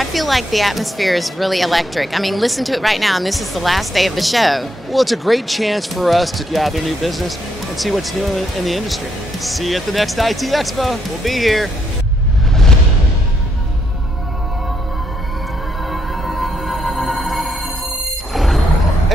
I feel like the atmosphere is really electric. I mean, listen to it right now, and this is the last day of the show. Well, it's a great chance for us to gather new business and see what's new in the industry. See you at the next IT Expo. We'll be here.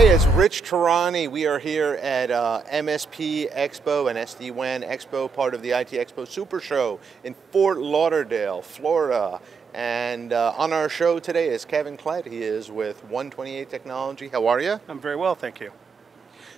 Hey, it's Rich Tehrani. We are here at uh, MSP Expo and SD-WAN Expo, part of the IT Expo Super Show in Fort Lauderdale, Florida. And uh, on our show today is Kevin Klett. He is with 128 Technology. How are you? I'm very well, thank you.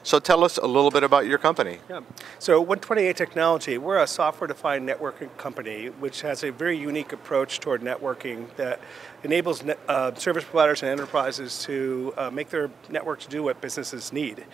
So tell us a little bit about your company. Yeah. So 128 Technology, we're a software-defined networking company which has a very unique approach toward networking that enables uh, service providers and enterprises to uh, make their networks do what businesses need.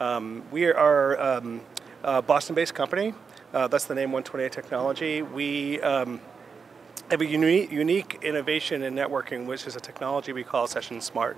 Um, we are um, a Boston-based company. Uh, that's the name 128 Technology. We um, have a unique, unique innovation in networking, which is a technology we call Session Smart.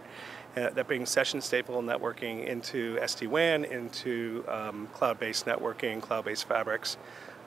Uh, that brings session stable networking into SD-WAN, into um, cloud-based networking, cloud-based fabrics.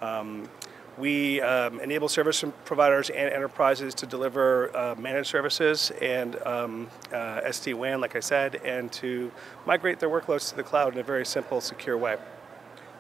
Um, we um, enable service providers and enterprises to deliver uh, managed services and um, uh, SD-WAN, like I said, and to migrate their workloads to the cloud in a very simple, secure way.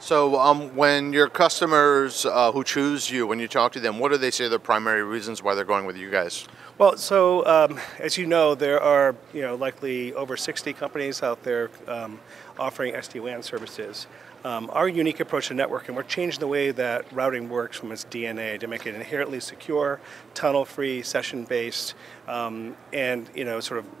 So um, when your customers uh, who choose you, when you talk to them, what do they say are the primary reasons why they're going with you guys? Well, so um, as you know, there are you know likely over 60 companies out there um, offering SD-WAN services. Um, our unique approach to networking, we're changing the way that routing works from its DNA to make it inherently secure, tunnel-free, session-based, um, and you know sort of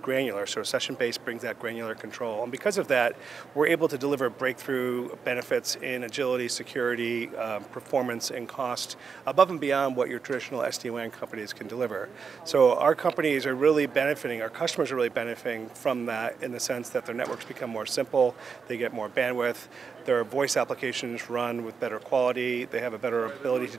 granular. So session-based brings that granular control, and because of that, we're able to deliver breakthrough benefits in agility, security, um, performance, and cost above and beyond what your traditional SD-WAN companies can deliver. So our companies are really benefiting, our customers are really benefiting from that in the sense that their networks become more simple, they get more bandwidth, their voice applications run with better quality. They have a better ability to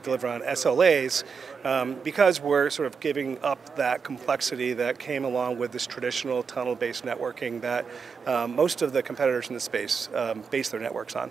deliver on SLAs um, because we're sort of giving up that complexity that came along with this traditional tunnel-based networking that um, most of the competitors in the space um, base their networks on.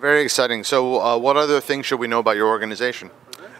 Very exciting. So uh, what other things should we know about your organization?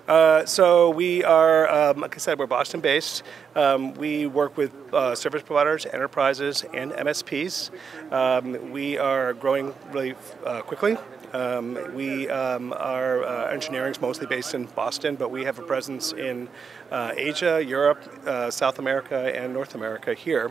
Uh, so we are, um, like I said, we're Boston based. Um, we work with uh, service providers, enterprises, and MSPs. Um, we are growing really uh, quickly. Um, we um, our uh, engineering is mostly based in Boston, but we have a presence in uh, Asia, Europe, uh, South America, and North America here.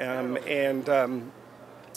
Um, and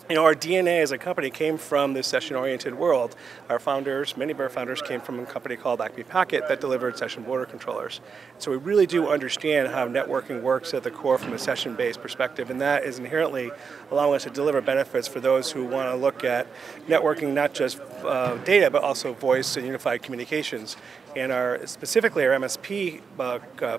you know, our DNA as a company came from this session-oriented world. Our founders, many of our founders came from a company called Acme Packet that delivered session border controllers. So we really do understand how networking works at the core from a session-based perspective, and that is inherently allowing us to deliver benefits for those who want to look at networking not just uh, data, but also voice and unified communications. And our specifically our MSP uh, uh,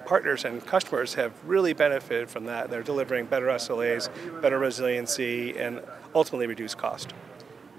partners and customers have really benefited from that. They're delivering better SLAs, better resiliency, and ultimately reduce cost.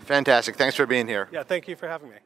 Fantastic. Thanks for being here. Yeah, thank you for having me.